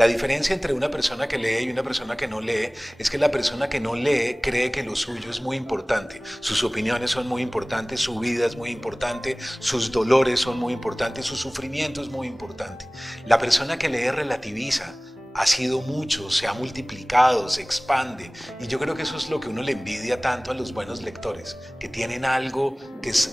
La diferencia entre una persona que lee y una persona que no lee es que la persona que no lee cree que lo suyo es muy importante, sus opiniones son muy importantes, su vida es muy importante, sus dolores son muy importantes, su sufrimiento es muy importante. La persona que lee relativiza, ha sido mucho, se ha multiplicado, se expande. Y yo creo que eso es lo que uno le envidia tanto a los buenos lectores, que tienen algo que es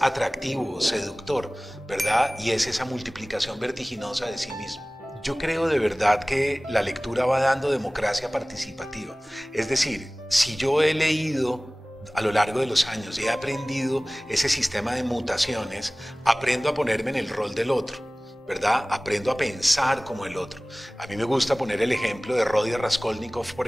atractivo, seductor, ¿verdad? Y es esa multiplicación vertiginosa de sí mismo. Yo creo de verdad que la lectura va dando democracia participativa. Es decir, si yo he leído a lo largo de los años y he aprendido ese sistema de mutaciones, aprendo a ponerme en el rol del otro. ¿verdad? Aprendo a pensar como el otro. A mí me gusta poner el ejemplo de Rodia Raskolnikov, por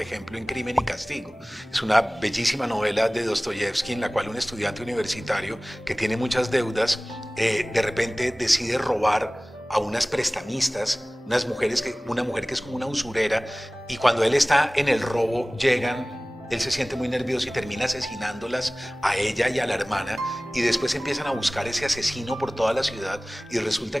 ejemplo, en Crimen y Castigo. Es una bellísima novela de Dostoyevsky en la cual un estudiante universitario que tiene muchas deudas, eh, de repente decide robar a unas prestamistas, unas mujeres que, una mujer que es como una usurera, y cuando él está en el robo llegan él se siente muy nervioso y termina asesinándolas a ella y a la hermana y después empiezan a buscar ese asesino por toda la ciudad y resulta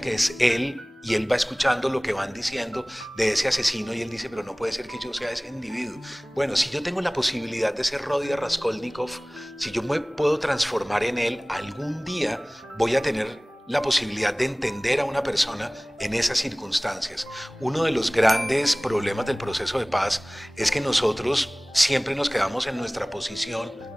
que es él y él va escuchando lo que van diciendo de ese asesino y él dice, pero no puede ser que yo sea ese individuo. Bueno, si yo tengo la posibilidad de ser Rodia Raskolnikov, si yo me puedo transformar en él, algún día voy a tener la posibilidad de entender a una persona en esas circunstancias. Uno de los grandes problemas del proceso de paz es que nosotros siempre nos quedamos en nuestra posición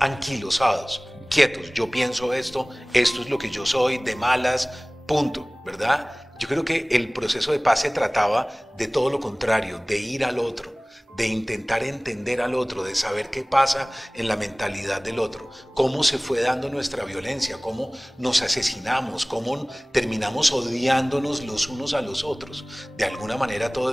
anquilosados, quietos. Yo pienso esto, esto es lo que yo soy, de malas, punto, ¿verdad? Yo creo que el proceso de paz se trataba de todo lo contrario, de ir al otro de intentar entender al otro, de saber qué pasa en la mentalidad del otro, cómo se fue dando nuestra violencia, cómo nos asesinamos, cómo terminamos odiándonos los unos a los otros. De alguna manera todo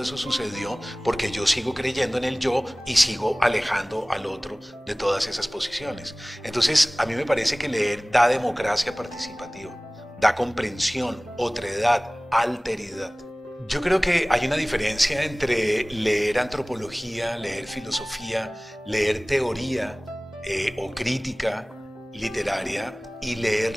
eso sucedió porque yo sigo creyendo en el yo y sigo alejando al otro de todas esas posiciones. Entonces, a mí me parece que leer da democracia participativa, da comprensión, otredad, alteridad. Yo creo que hay una diferencia entre leer antropología, leer filosofía, leer teoría eh, o crítica literaria y leer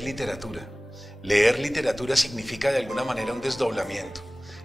literatura. Leer literatura significa de alguna manera un desdoblamiento.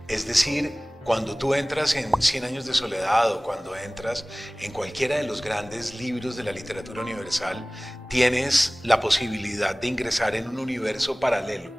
Es decir, cuando tú entras en Cien años de soledad o cuando entras en cualquiera de los grandes libros de la literatura universal, tienes la posibilidad de ingresar en un universo paralelo,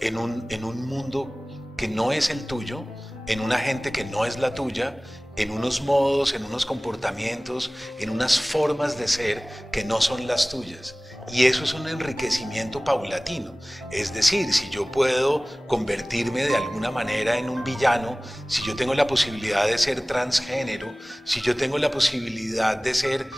en un, en un mundo que no es el tuyo, en una gente que no es la tuya, en unos modos, en unos comportamientos, en unas formas de ser que no son las tuyas. Y eso es un enriquecimiento paulatino. Es decir, si yo puedo convertirme de alguna manera en un villano, si yo tengo la posibilidad de ser transgénero, si yo tengo la posibilidad de ser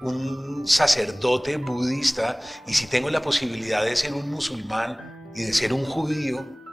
un sacerdote budista y si tengo la posibilidad de ser un musulmán y de ser un judío,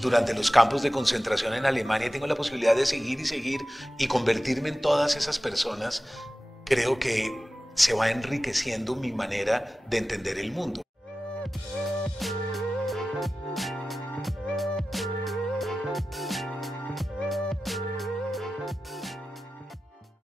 durante los campos de concentración en Alemania tengo la posibilidad de seguir y seguir y convertirme en todas esas personas, creo que se va enriqueciendo mi manera de entender el mundo.